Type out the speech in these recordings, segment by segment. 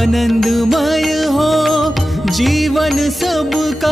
आनंदमय हो जीवन सबका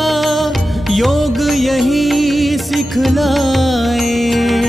योग यही सिखलाए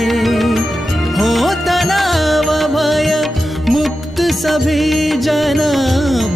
हो तनाव भय मुक्त सभी जना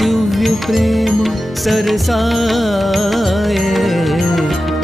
दिव्य प्रेम सरसाए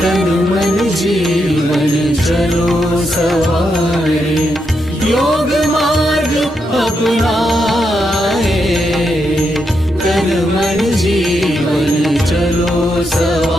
तन मन जीवन चलो सवाए योग मार्ग अपना मन जीवन चलो सवा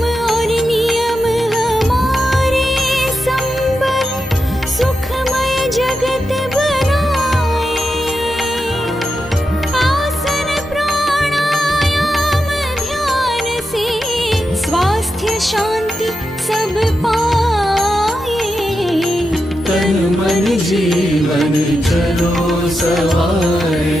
बन चलो सवाए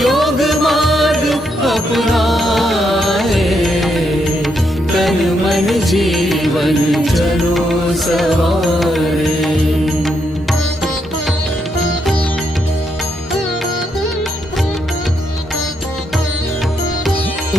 योग मार्ग अपनाए तन मन जीवन चलो सवाए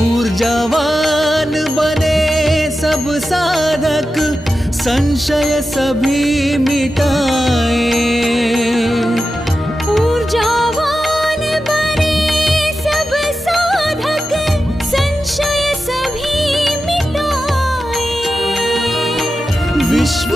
ऊर्जावान बने सब साधक संशय सभी मिटा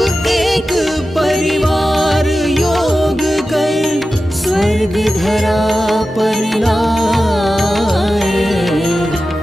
एक परिवार योग कर स्वर्ग धरा पर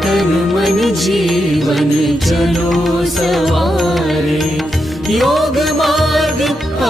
तन मन जीवन चलो सवार योग मार्ग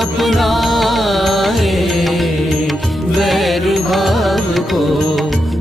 अपनाए वैर भाव को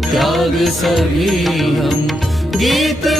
त्याग सभी हम गीत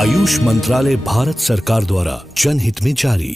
आयुष मंत्रालय भारत सरकार द्वारा जनहित में जारी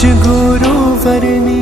જ ગુરુવરની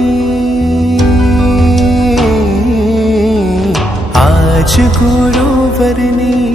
આજ ગુરુવરની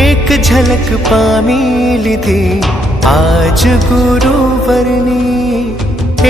એક ઝલક પામી લીધી આજ ગુરુવરની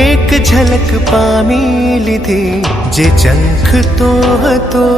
એક ઝલક પામી લીધી જે તો હતો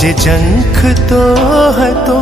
જે તો હતો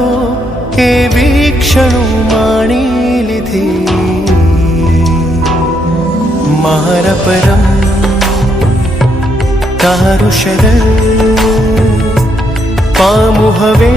એવી ક્ષણો માણી थे मारपरं तारुशर पामुहवे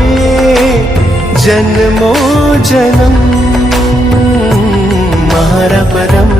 जन्मो जनम् मारपरं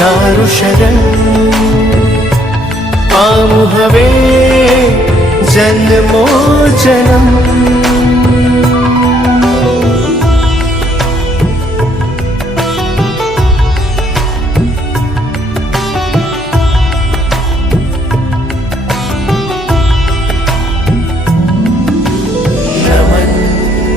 तारुशर पामुहवे जन्मो जनम्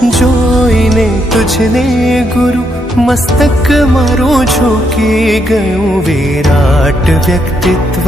જોઈને તુજને ગુરુ મસ્તક મારું ઝોકી ગયું વિરાટ વ્યક્તિત્વ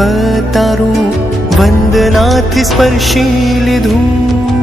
તારું વંદનાથી સ્પર્શી લીધું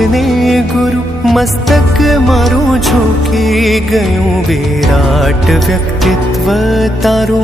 जिसने गुरु मस्तक मारो झोंके गयो विराट व्यक्तित्व तारो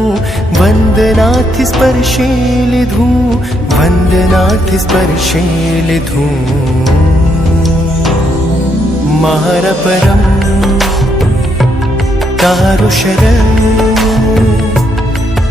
वंदनाथ स्पर्शे लिधू वंदनाथ स्पर्शे लिधू मार परम तारु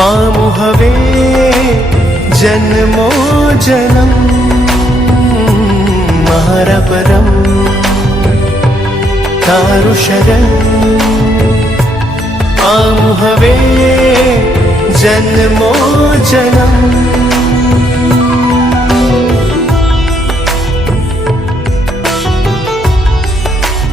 पामु हवे जन्मो जनम परम तारुशरण आहवे जन्मो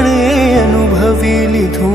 क्षणे अनुभवी लिधु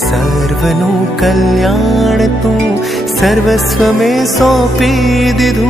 सर्वनु कल्याण तु सर्वस्व मे सोऽपि दिधु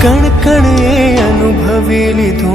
कणकणे अनुभवे लितु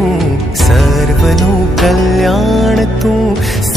सर्वनु कल्याण तू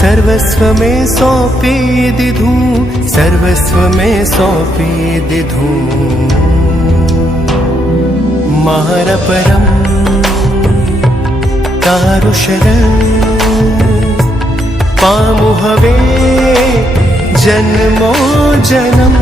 सर्वस्व मे सोपी दिधु सर्वस्व मे सोपी दिधु माहरपरं कारुशर पामुहवे जन्मो जनम्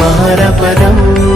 मारपरम्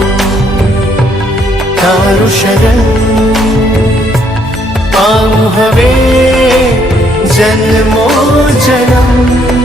તારું શરણ પામ હવે જન્મો જન્મ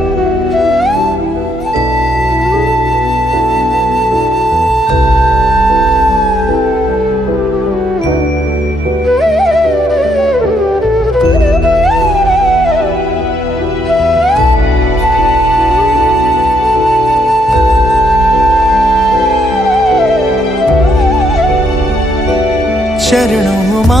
शरणो मा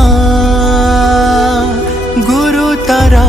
गुरुतरा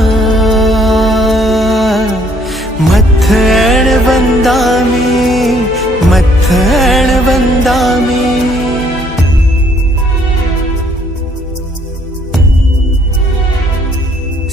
मथण वन्दामि मथ वन्दामि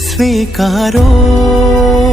स्वीकारो